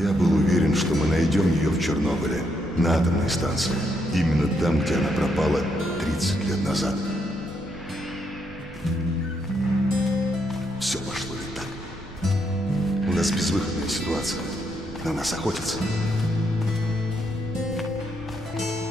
Я был уверен, что мы найдем ее в Чернобыле, на атомной станции. Именно там, где она пропала 30 лет назад. Все пошло не так. У нас безвыходная ситуация. На нас охотятся.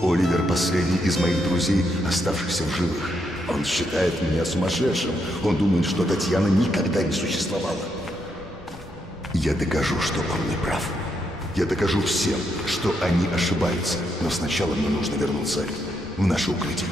Оливер последний из моих друзей, оставшихся в живых. Он считает меня сумасшедшим. Он думает, что Татьяна никогда не существовала. Я докажу, что он не прав. Я докажу всем, что они ошибаются. Но сначала мне нужно вернуться в наше укрытие.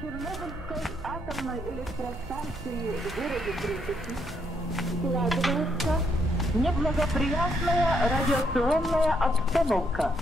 Чернобыльской атомной электростанции в городе Припяти складывается неблагоприятная радиационная обстановка.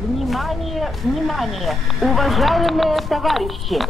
Внимание, внимание, уважаемые товарищи!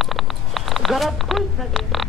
Городской совет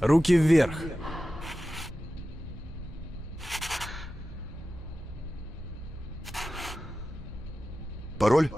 Руки вверх. Пароль?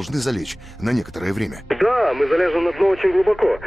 Должны залечь на некоторое время? Да, мы залежем на дно очень глубоко.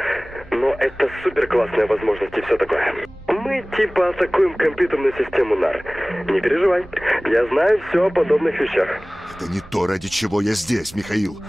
Но это супер классная возможность и все такое. Мы типа атакуем компьютерную систему НАР. Не переживай, я знаю все о подобных вещах. Это не то, ради чего я здесь, Михаил.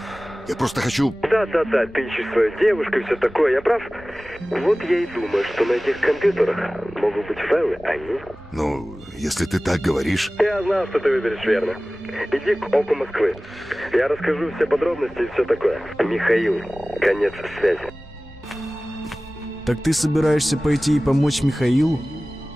Я просто хочу... Да-да-да, ты ищешь свою девушку и все такое, я прав? Вот я и думаю, что на этих компьютерах могут быть файлы, они... Ну, если ты так говоришь... Я знал, что ты выберешь верно. Иди к оку Москвы. Я расскажу все подробности и все такое. Михаил, конец связи. Так ты собираешься пойти и помочь Михаилу?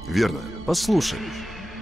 Верно. Послушай,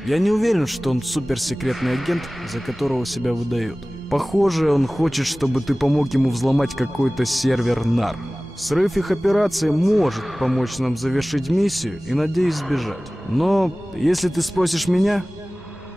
я не уверен, что он суперсекретный агент, за которого себя выдает. Похоже, он хочет, чтобы ты помог ему взломать какой-то сервер НАР. Срыв их операции может помочь нам завершить миссию и, надеюсь, сбежать. Но, если ты спросишь меня,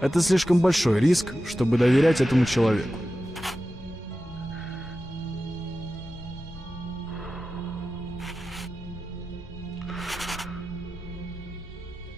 это слишком большой риск, чтобы доверять этому человеку.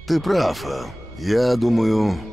Ты прав. а. Я думаю,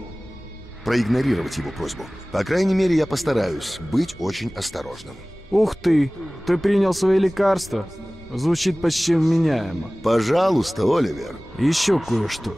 проигнорировать его просьбу. По крайней мере, я постараюсь быть очень осторожным. Ух ты, ты принял свои лекарства. Звучит почти вменяемо. Пожалуйста, Оливер. Еще кое-что.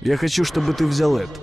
Я хочу, чтобы ты взял это.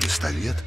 Пистолет?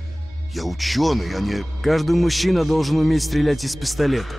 Я ученый, а не... Каждый мужчина должен уметь стрелять из пистолета.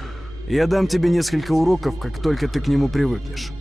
Я дам тебе несколько уроков, как только ты к нему привыкнешь.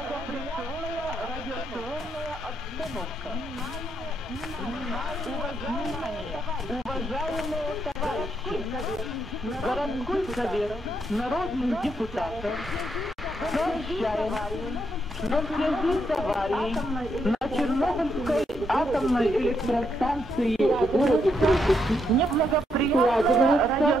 Крытики неблагоприятная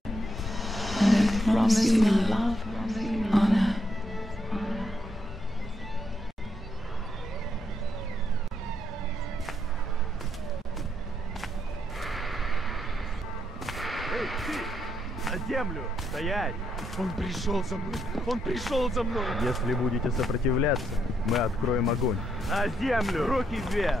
пришел за мной! Он пришел за мной! Если будете сопротивляться, мы откроем огонь. На землю! Руки вверх!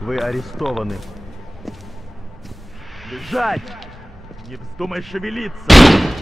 Вы арестованы. Лежать! Не вздумай шевелиться!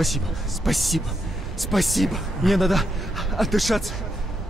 Спасибо, спасибо, спасибо. Мне надо отдышаться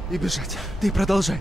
и бежать. Ты продолжай.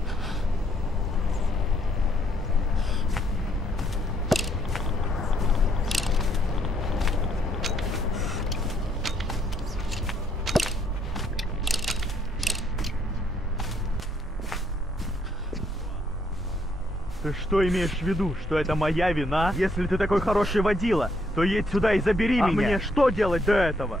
Что имеешь в виду? Что это моя вина? Если ты такой хороший водила, то едь сюда и забери А меня. мне что делать до этого?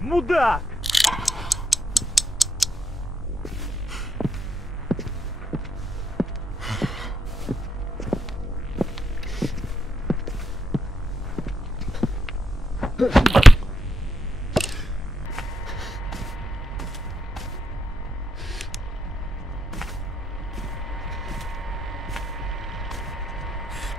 Мудак!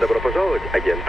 Добро пожаловать, агент.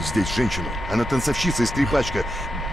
Видели здесь женщину? Она танцовщица и скрипачка.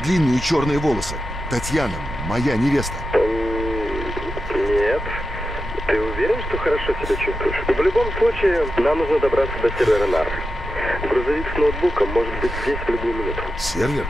Длинные черные волосы. Татьяна, моя невеста. Нет. Ты уверен, что хорошо себя чувствуешь? В любом случае, нам нужно добраться до сервера НАР. Грузовик с ноутбуком может быть здесь в любую минуту. Сервер?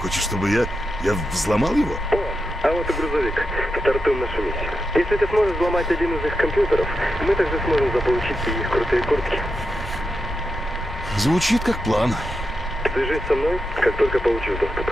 Хочешь, чтобы я... я взломал его? О, а вот и грузовик. Стартуем нашу миссию. Если ты сможешь взломать один из их компьютеров, мы также сможем заполучить и их крутые куртки. Звучит как план. Свяжись со мной, как только получишь доступ.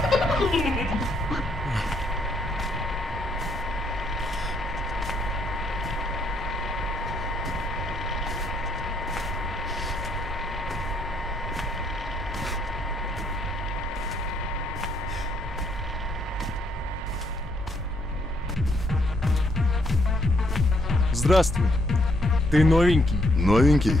Ты новенький? Новенький?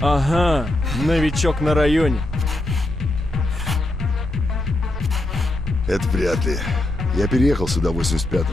Ага, новичок на районе. Это вряд ли. Я переехал сюда в 85-м.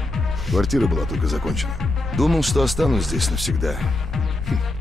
Квартира была только закончена. Думал, что останусь здесь навсегда.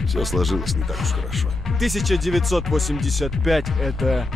Все сложилось не так уж хорошо. 1985 это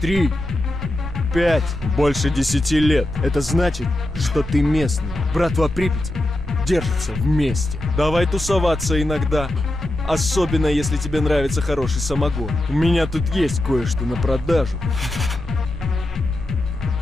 3, 5, больше 10 лет. Это значит, что ты местный. Братва Припяти держится вместе. Давай тусоваться иногда. Особенно, если тебе нравится хороший самогон. У меня тут есть кое-что на продажу.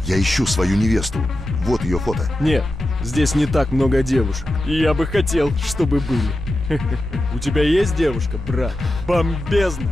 Я ищу свою невесту. Вот ее фото. Нет, здесь не так много девушек. И я бы хотел, чтобы были. У тебя есть девушка, брат? Бомбезно!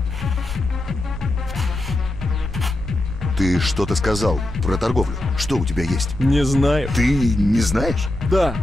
Ты что-то сказал про торговлю. Что у тебя есть? Не знаю. Ты не знаешь? Да,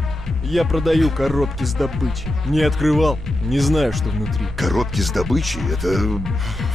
я продаю коробки с добычей. Не открывал, не знаю, что внутри. Коробки с добычей — это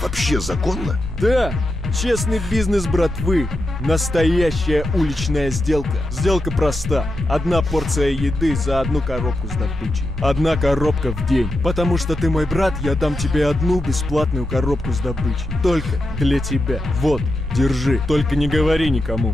вообще законно? Да, честный бизнес братвы. Настоящая уличная сделка. Сделка проста. Одна порция еды за одну коробку с добычей. Одна коробка в день. Потому что ты мой брат, я дам тебе одну бесплатную коробку с добычей. Только для тебя. Вот, держи. Только не говори никому.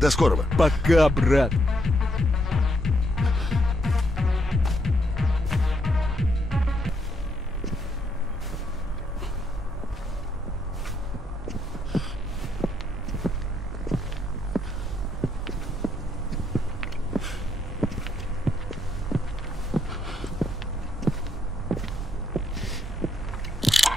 До скорого. Пока, брат.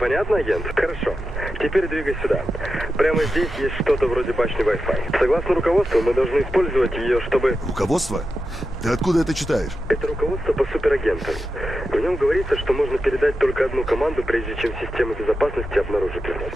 Понятно, агент? Хорошо. Теперь двигай сюда. Прямо здесь есть что-то вроде башни Wi-Fi. Согласно руководству, мы должны использовать ее, чтобы... Руководство? Ты откуда это читаешь? Это руководство по суперагентам. В нем говорится, что можно передать только одну команду, прежде чем система безопасности обнаружит нас.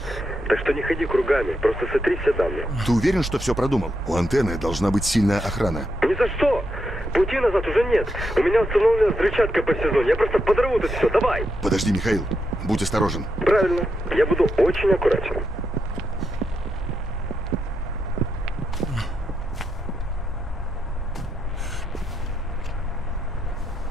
Так что не ходи кругами, просто сотри все данные. Ты уверен, что все продумал? У антенны должна быть сильная охрана. Ни за что! Пути назад уже нет. У меня установлена взрывчатка по сезону. Я просто подорву тут все. Давай! Подожди, Михаил. Будь осторожен. Правильно. Я буду очень аккуратен.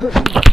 Huh?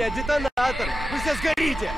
меня детонатор! Вы все сгорите!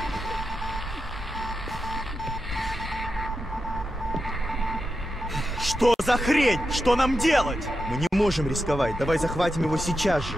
Что за хрень? Что нам делать? Мы не можем рисковать. Давай захватим его сейчас же.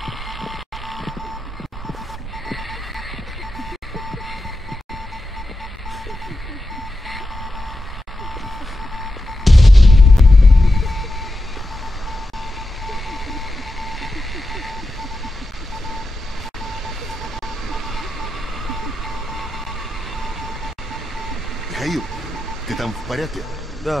В порядке? Да.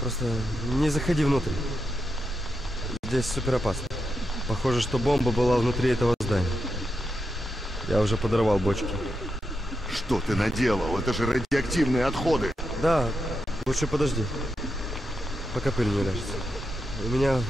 Просто не заходи внутрь. Здесь супер опасно. Похоже, что бомба была внутри этого здания. Я уже подорвал бочки. Что ты наделал? Это же радиоактивные отходы. Да, лучше подожди. Пока пыль не ляжется. У меня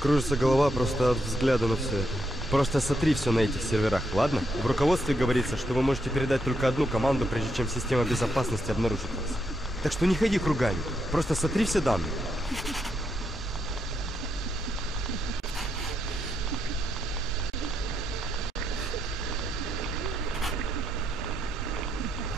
кружится голова просто от взгляда на все это. Просто сотри все на этих серверах, ладно? В руководстве говорится, что вы можете передать только одну команду, прежде чем система безопасности обнаружит вас. Так что не ходи кругами. Просто сотри все данные.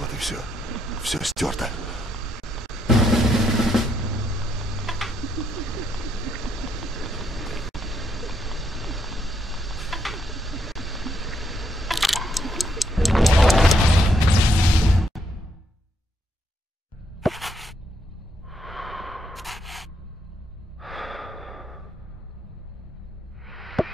Вот и все. Все стерто.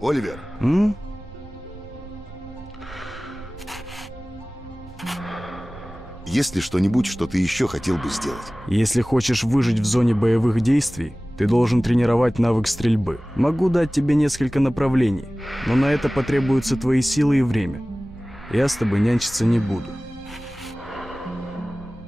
Оливер, М? есть ли что-нибудь, что ты еще хотел бы сделать? Если хочешь выжить в зоне боевых действий, ты должен тренировать навык стрельбы. Могу дать тебе несколько направлений, но на это потребуются твои силы и время. Я с тобой нянчиться не буду.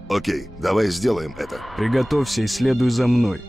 Окей, давай сделаем это. Приготовься и следуй за мной.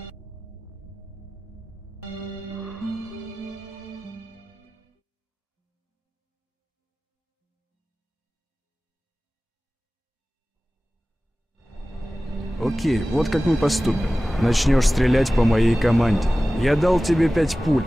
Окей, вот как мы поступим. Начнешь стрелять по моей команде. Я дал тебе пять пуль.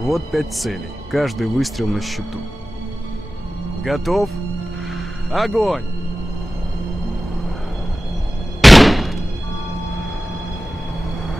Вот пять целей. Каждый выстрел на счету. Готов? Огонь!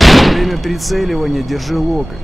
Во время прицеливания держи локоть.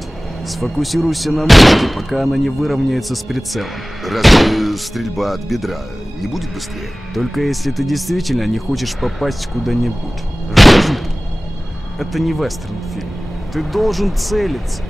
Сфокусируйся на мушке, пока она не выровняется с прицелом. Разве стрельба от бедра не будет быстрее? Только если ты действительно не хочешь попасть куда-нибудь. Жизнь — это не вестерн-фильм. Ты должен целиться.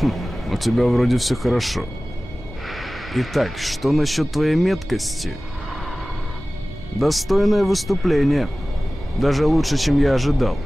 Хм, у тебя вроде все хорошо. Итак, что насчет твоей меткости? Достойное выступление. Даже лучше, чем я ожидал.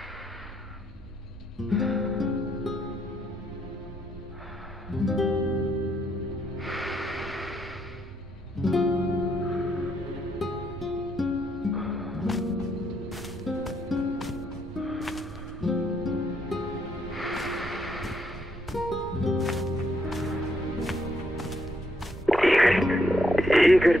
Игорь,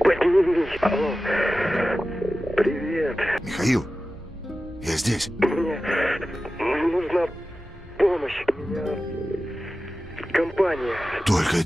поднимись. Алло. Привет. Михаил, я здесь. Мне нужна помощь. У меня компания. Только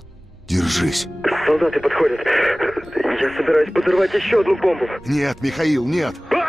держись. Солдаты подходят. Я собираюсь подорвать еще одну бомбу. Нет, Михаил, нет. А!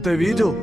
Это видел?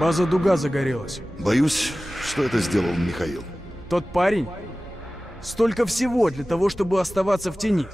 База Дуга загорелась. Боюсь, что это сделал Михаил. Тот парень? Столько всего для того, чтобы оставаться в тени.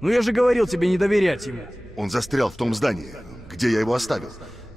Ну я же говорил тебе не доверять ему. Он застрял в том здании, где я его оставил.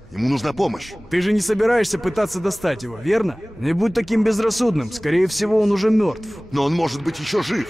Ему нужна помощь. Ты же не собираешься пытаться достать его, верно? Не будь таким безрассудным. Скорее всего, он уже мертв. Но он может быть еще жив.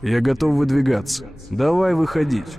Я готов выдвигаться. Давай выходить.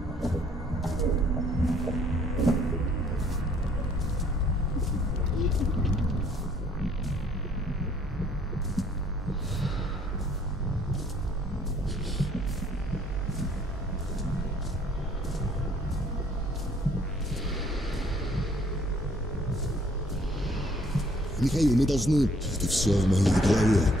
Должны... Это все в моей голове.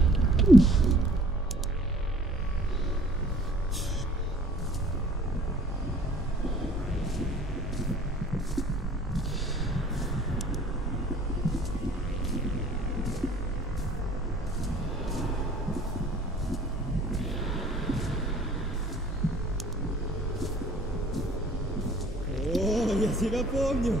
Тебя помню.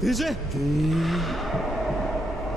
Ты же... Ты...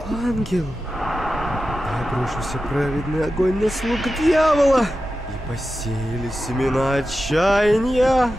Ангел. Я брошуся праведный огонь на слуг дьявола. И посеяли семена отчаяния.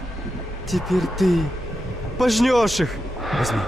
Теперь ты пожнешь их. Возьми.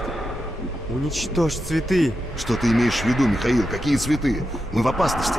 Уничтожь цветы. Что ты имеешь в виду, Михаил? Какие цветы? Мы в опасности.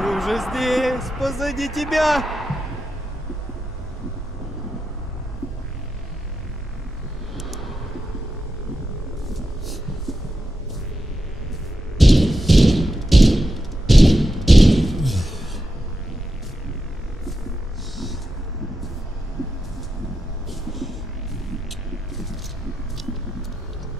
Мы уже здесь, позади тебя.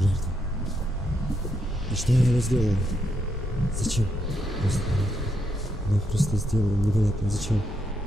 Жертву. И что я ему сделал? Зачем? Просто она просто сделала непонятно. Зачем?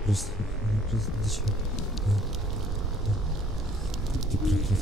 Просто, она просто зачем? Ты проклят.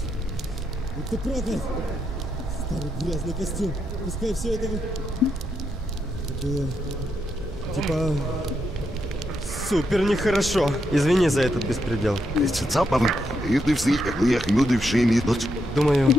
Ты проклят! Старый грязный костюм. Пускай все это... вы- Это. Типа... Супер нехорошо. Извини за этот беспредел. Цапан, и ты всех, их люди всеми идут. Думаю,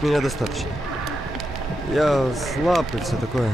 с меня достаточно. Я слаб и все такое.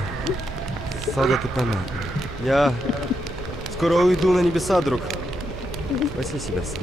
Солдаты понятно. Я скоро уйду на небеса, друг. Спаси себя сам.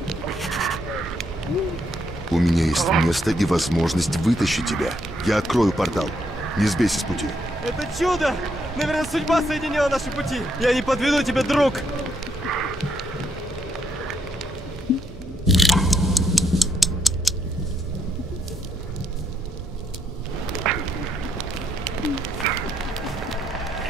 У меня есть место и возможность вытащить тебя. Я открою портал. Не сбейся с пути. Это чудо! Наверное, судьба соединила наши пути. Я не подведу тебя, друг.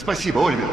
Спасибо, Оливер.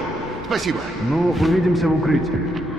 Спасибо. Ну, увидимся в укрытии.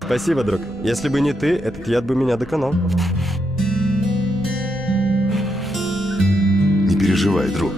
Спасибо, друг. Если бы не ты, этот яд бы меня доконал. Не переживай, друг.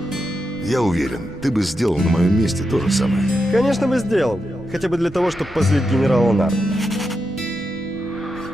Я уверен, ты бы сделал на моем месте то же самое. Конечно бы сделал. Хотя бы для того, чтобы позлить генерала Нар.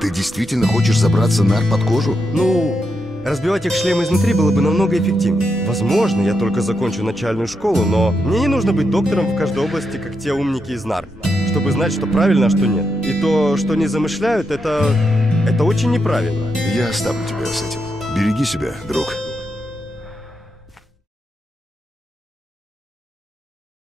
Ты действительно хочешь забраться нар под кожу? Ну, разбивать их шлем изнутри было бы намного эффективнее. Возможно, я только закончу начальную школу, но мне не нужно быть доктором в каждой области, как те умники из Нар, чтобы знать, что правильно, а что нет. И то, что не замышляют, это... это очень неправильно. Я оставлю тебя с этим. Береги себя, друг.